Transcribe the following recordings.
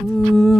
Ooh.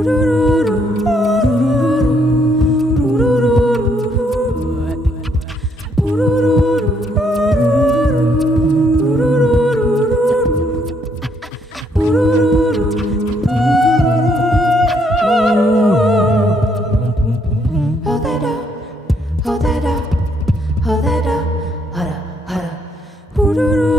Ooh.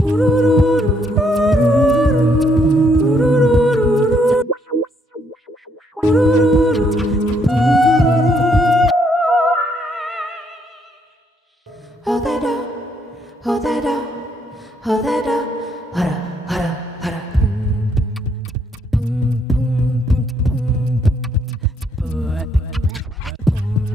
Hold that up, hold that up, hold that up.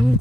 Hold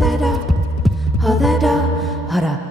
that up, hold that up, hold up.